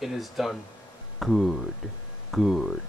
It is done. Good. Good.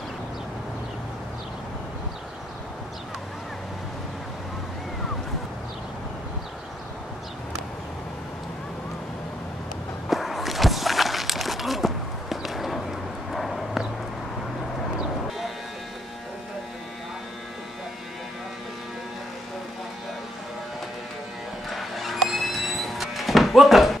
What the?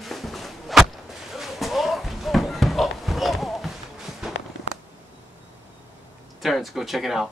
Terrence, go check it out.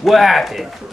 What happened?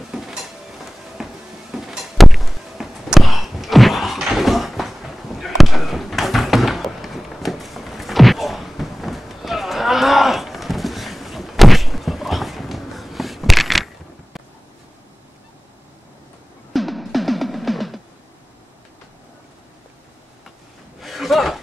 You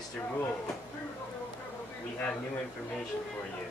Mr. Roll, we have new information for you.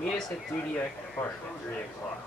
Meet us at Duty Park at 3 o'clock.